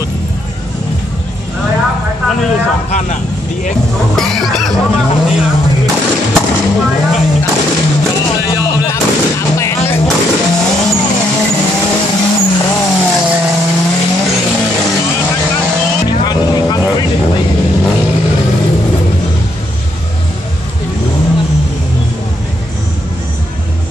ุดมันมีอยู่สองพันอะ DX มาของนี่นะยอมรับามแปลย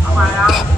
เอามาแล้ว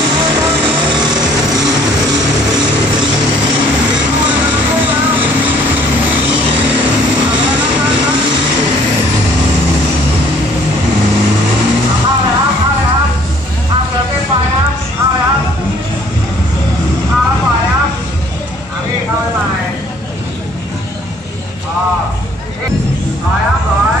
ร้อยครับร้อย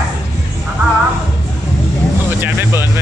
นะครับโอ้แจนไม่เบิร์นไป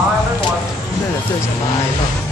ขอให้ไม่ห